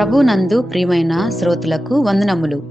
ప్రభునందు ప్రియమైన శ్రోతలకు వందనములు.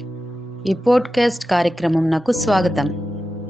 ఈ పోడ్కాస్ట్ కార్యక్రమం నాకు స్వాగతం.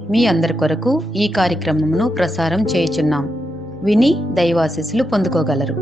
మీ అందరి కొరకు ఈ కార్యక్రమమును ప్రసారం చేయుచున్నాం. విని దైవాశీస్సులు పొందుకోగలరు.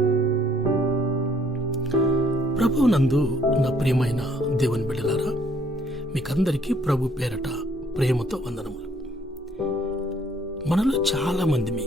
ప్రభునందు నా ప్రియమైన దేవుని బిడ్డలారా మీకందరికీ ప్రభు పేరట ప్రేమతో వందనములు. మనలో చాలా మందిమి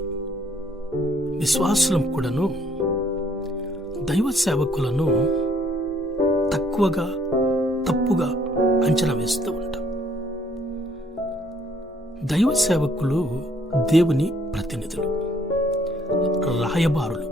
విశ్వాసులం కూడాను దైవ సేవకులను ఎక్కువగా తప్పుగా అంచనా వేస్తూ ఉంటాం. దైవ సేవకులు దేవుని ప్రతినిధులు రాయబారులు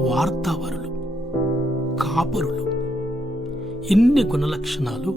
వార్తావరులు కాపరులు ఇన్ని గుణలక్షణాలు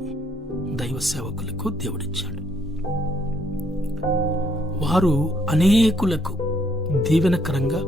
దైవ సేవకులకు దేవుడిచ్చాడు. వారు అనేకులకు దీవెనకరంగా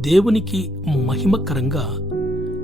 దేవునికి మహిమకరంగా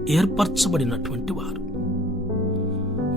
ఏర్పరచబడినటువంటి వారు.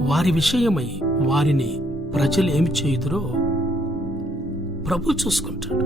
వారి విషయమై వారిని ప్రజలు ఏమి చేయుదురో ప్రభు చూసుకుంటాడు.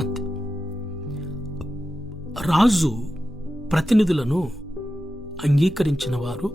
అంతే. రాజు ప్రతినిధులను అంగీకరించిన వారు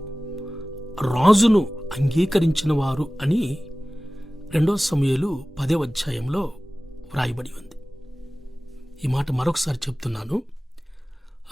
రాజును అంగీకరించిన వారు అని రెండో సమయాలు పదే అధ్యాయంలో వ్రాయబడి ఉంది. ఈ మాట మరొకసారి చెప్తున్నాను.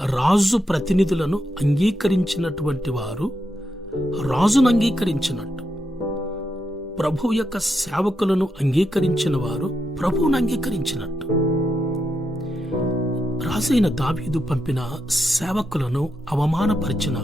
రాజు ప్రతినిధులను అంగీకరించినటువంటి వారు రాజును అంగీకరించినట్టు. ప్రభు యొక్క సేవకులను అంగీకరించిన వారు ప్రభువును అంగీకరించినట్టు. రాజైన దావీదు పంపిన సేవకులను అవమానపరిచిన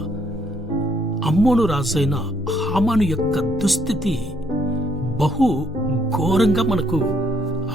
అమ్మోను రాజైన హామాను యొక్క దుస్థితి బహు ఘోరంగా మనకు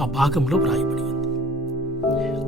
ఆ భాగంలో వ్రాయబడింది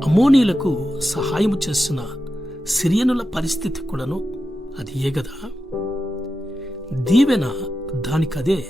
అమ్మోనీలకు సహాయము చేసిన సిరియనుల పరిస్థితి కూడాను అది ఏ గదా. దీవెన దానికదే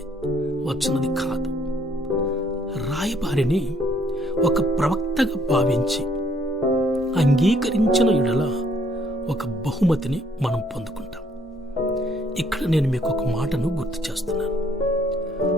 వచ్చినది కాదు. రాయబారిని ఒక ప్రవక్తగా భావించి అంగీకరించిన ఎడల ఒక బహుమతిని మనం పొందుకుంటాం. ఇక్కడ నేను మీకు ఒక మాటను గుర్తు చేస్తున్నాను.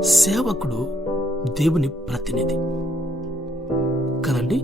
సేవకుడు దేవుని ప్రతినిధి. కదండి?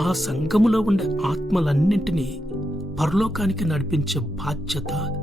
ఆ సంఘములో ఉండే ఆత్మలన్నింటినీ పరలోకానికి నడిపించే బాధ్యత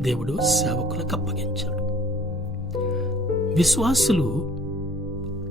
దేవుడు సేవకులకు అప్పగించాడు. విశ్వాసులు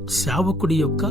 సేవకుడి యొక్క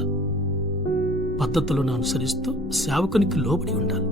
పద్ధతులను అనుసరిస్తూ సేవకునికి లోబడి ఉండాలి.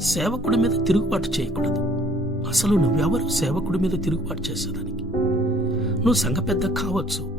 సేవకుడి మీద తిరుగుబాటు చేయకూడదు. అసలు నువ్వెవరు? సేవకుడి మీద తిరుగుబాటు చేసేదానికి. నువ్వు సంఘ పెద్ద కావచ్చు.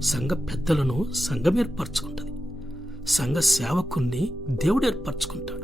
సంఘ పెద్దలను సంఘం ఏర్పరచుకుంటది. సంఘ సేవకుణ్ణి దేవుడు ఏర్పరచుకుంటాడు.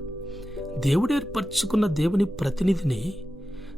దేవుడేర్పరచుకున్న దేవుని ప్రతినిధిని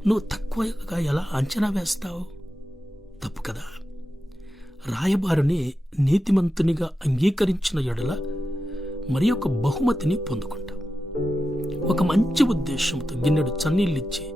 నువ్వు తక్కువగా ఎలా అంచనా వేస్తావు? తప్పు కదా. రాయబారుని నీతిమంతునిగా అంగీకరించిన ఎడల మరి ఒక బహుమతిని పొందుకుంటాం. ఒక మంచి ఉద్దేశంతో గిన్నెడు చన్నీళ్ళిచ్చి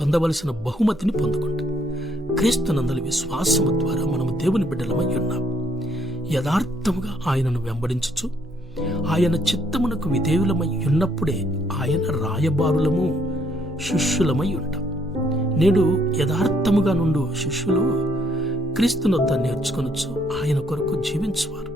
పొందవలసిన బహుమతిని పొందుకుంటాం. క్రీస్తునందలి విశ్వాసము ద్వారా మనము దేవుని బిడ్డలమై ఉన్నాం. యథార్థముగా ఆయనను వెంబడించుచు ఆయన చిత్తమునకు విధేయులమై ఉన్నప్పుడే ఆయన రాయబారులము శిష్యులమై ఉంటాం. నేడు యథార్థముగా నుండు శిష్యులు క్రీస్తునొద్ద నేర్చుకొనొచ్చు ఆయన కొరకు జీవించువారు.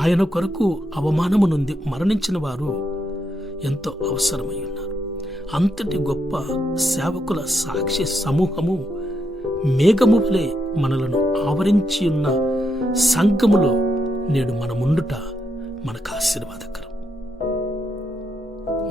ఆయన కొరకు అవమానము నుండి మరణించిన వారు ఎంతో అవసరమై ఉన్నారు. అంతటి గొప్ప సేవకుల సాక్షి సమూహము మేఘము వలె మనలను ఆవరించి ఉన్న సంఘములో నేడు మనముండుట మనకు ఆశీర్వాదకరం.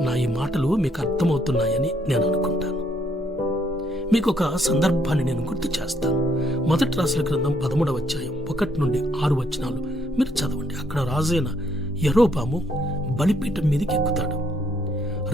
నా ఈ మాటలు మీకు అర్థమవుతున్నాయని నేను అనుకుంటాను. మీకు ఒక సందర్భాన్ని నేను గుర్తు చేస్తాను. మొదటి రాసిన గ్రంథం పదమూడవ అధ్యాయం ఒకటి నుండి ఆరు వచనాలు మీరు చదవండి. అక్కడ రాజైన ఎరోబాము బలిపీఠం మీదకి ఎక్కుతాడు.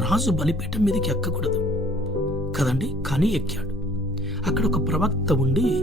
రాజు బలిపీఠం మీదకి ఎక్కకూడదు. కదండి? కానీ ఎక్కాడు. అక్కడ ఒక ప్రవక్త ఉండి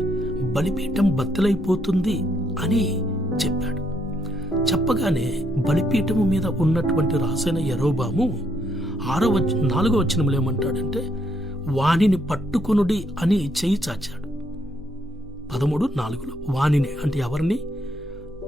బలిపీఠం బద్దలైపోతుంది అని చెప్పాడు. చెప్పగానే బలిపీఠము మీద ఉన్నటువంటి రాజైన యరోబాము ఆరో వచ నాలుగో వచ్చినములు ఏమంటాడంటే వాణిని పట్టుకొనుడి అని చేయి చాచాడు. పదమూడు నాలుగులో వాణిని అంటే ఎవరిని?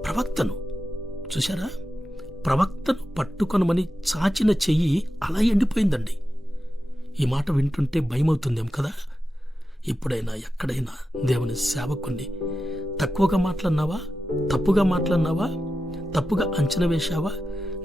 ప్రవక్తను. చూశారా? ప్రవక్తను పట్టుకొనమని చాచిన చెయ్యి అలా ఎండిపోయిందండి. ఈ మాట వింటుంటే భయమవుతుందేం కదా? ఎప్పుడైనా ఎక్కడైనా దేవుని సేవకుణ్ణి తక్కువగా మాట్లాడినావా? తప్పుగా మాట్లాడినావా? తప్పుగా అంచనా వేశావా?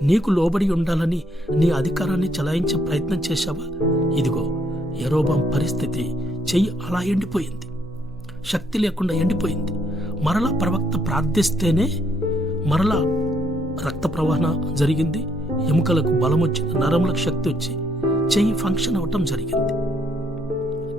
నీకు లోబడి ఉండాలని నీ అధికారాన్ని చలాయించే ప్రయత్నం చేశావా? ఇదిగో ఎరోబాం పరిస్థితి చెయ్యి అలా ఎండిపోయింది. శక్తి లేకుండా ఎండిపోయింది. మరలా ప్రవక్త ప్రార్థిస్తేనే మరలా రక్త ప్రవహణ జరిగింది. ఎముకలకు బలం వచ్చింది. నరములకు శక్తి వచ్చి చెయ్యి ఫంక్షన్ అవటం జరిగింది.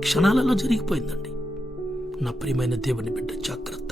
క్షణాలలో జరిగిపోయిందండి. నా ప్రియమైన దేవుని బిడ్డ జాగ్రత్త.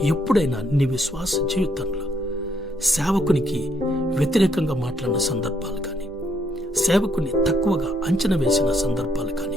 ఎప్పుడైనా నీ విశ్వాస జీవితంలో సేవకునికి వ్యతిరేకంగా మాట్లాడిన సందర్భాలు కానీ సేవకుని తక్కువగా అంచనా వేసిన సందర్భాలు కానీ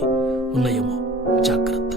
ఉన్నాయేమో? జాగ్రత్త.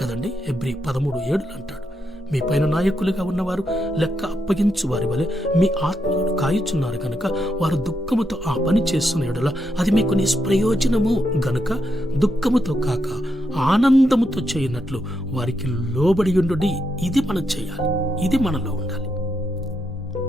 కదండి? ఎబ్రి పదమూడు ఏడులు అంటాడు మీ పైన నాయకులుగా ఉన్నవారు లెక్క అప్పగించు వారి వలె మీ ఆత్మలను కాయుచున్నారు గనుక వారు దుఃఖముతో ఆ పని చేస్తున్న ఎడల అది మీకు నిష్ప్రయోజనము గనుక దుఃఖముతో కాక ఆనందముతో చేయనట్లు వారికి లోబడి ఉండు ఇది మనం చేయాలి. ఇది మనలో ఉండాలి.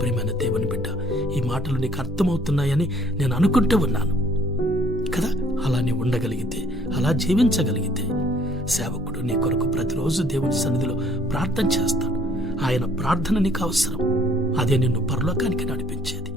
ప్రేమైన దేవుని బిడ్డ ఈ మాటలు నీకు అర్థమవుతున్నాయని నేను అనుకుంటూ ఉన్నాను. కదా? అలానే ఉండగలిగితే అలా జీవించగలిగితే సేవకుడు నీ కొరకు ప్రతిరోజు దేవుని సన్నిధిలో ప్రార్థన చేస్తాడు. ఆయన ప్రార్థన నీకు అవసరం. అదే నిన్ను పరలోకానికి నడిపించేది.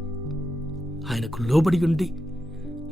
ఆయనకు లోబడి ఉండి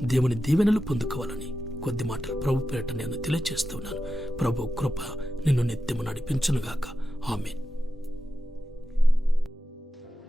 దేవుని దీవెనలు పొందుకోవాలని కొద్ది మాటలు ప్రభు పేట నేను తెలియచేస్తున్నాను ప్రభు కృప నిన్ను నిత్యము నడిపించునుగాక. ఆమె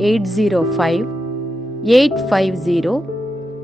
eight zero five eight five zero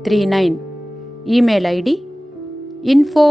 three nine email ID info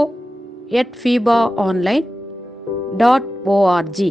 at fiba online dot ORG